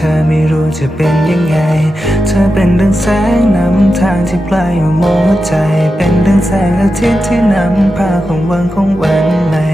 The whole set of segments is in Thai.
ธอไม่รู้จะเป็นยังไง เธอเป็นดังแสงนำทางที่ปลายอุโมงค์หัวใจ เป็นดังแสงอาทิตย์ที่นำพาของวันของวันใหม่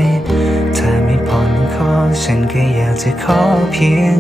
ถ้าไม่พ้นขอฉันก็อยากจะขอเพียง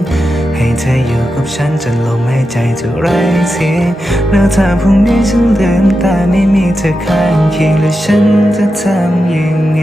ให้เธออยู่กับฉันจนลมหายใจจะไร้เสียงแล้วถ้าพรุ่งนี้ฉันลืมตาไม่มีเธอข้างเคียงแล้วฉันจะทำยังไง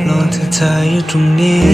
โปรดเธอเธออยู่ตรงนี้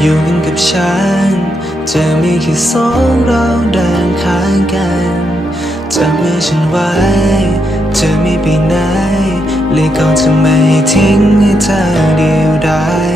อยู่กันกับฉัน จะมีแค่สองเราเดินข้างกันจะมือฉันไว้จะไม่ไปไหนเลยก็จะไม่ทิ้งให้เธอเดียวดาย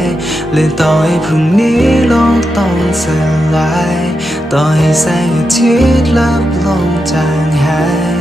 เลยต่อให้พรุ่งนี้โลกต้องสลายต่อให้แสงอาทิตย์ลับลงจางหาย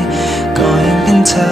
ก็ยังเป็นเธอ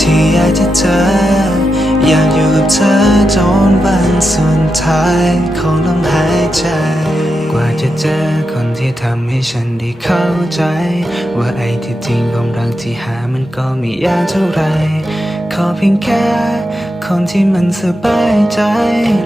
ที่อยากจะเจออยากอยู่กับเธอจนวันสุดท้ายของลมหายใจ กว่าจะเจอคนที่ทำให้ฉันได้เข้าใจ ว่าไอ้ที่จริงของรักที่หามันก็ไม่ยากเท่าไรขอเพียงแค่คนที่มันสบายใจ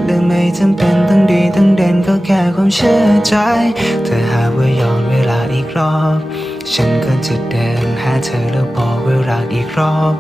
เรื่องไม่จำเป็นต้องดีต้องเด่นก็แค่ความเชื่อใจถ้าหากว่าย้อนเวลาอีกรอบ ฉันก็จะเดินหาเธอแล้วบอกว่ารักอีกรอบ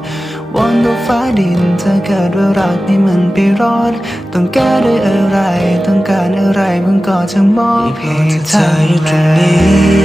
วอนดูฟ้าดินเธอเกิดว่ารักนี่มันไปรอด ต้องการได้อะไร ต้องการอะไรมันก็จะมอบให้เธออยู่ตรงนี้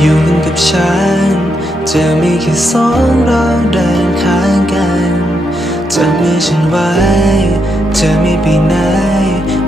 อยู่กันกับฉัน จะมีแค่สองเราเดินข้างกันจับมือฉันไว้จะไม่ไปไหน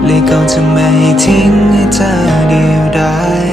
เลยก็จะไม่ทิ้งให้เธอเดียวดาย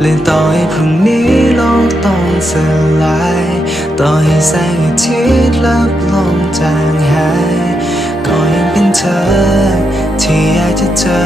เลยต่อให้พรุ่งนี้โลกต้องสลาย ต่อให้แสงอาทิตย์ลับ ลงจางหาย ก็ยังเป็นเธอ ที่อยากจะเจอ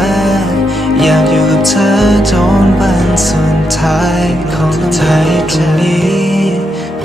อยากอยู่กับเธอจนวันสุดท้ายของลมหายใจนี้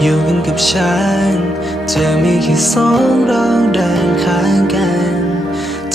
อยู่กันกับฉันจะมีแค่สองเราเดินข้างกัน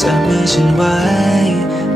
จับมือฉันไว้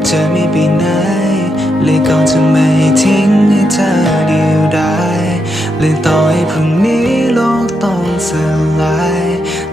จะไม่ไปไหนเลยก็จะไม่ทิ้งให้เธอเดียวดายเลยต่อให้พรุ่งนี้โลกต้องสลาย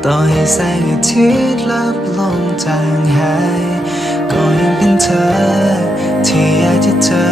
ต่อให้แสงอาทิตย์ลับลงจางหาย ก็ยังเป็นเธอ ที่อยากจะเจอ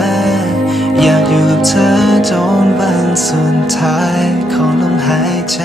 อยากอยู่กับเธอจนวันสุดท้ายของลมหายใจ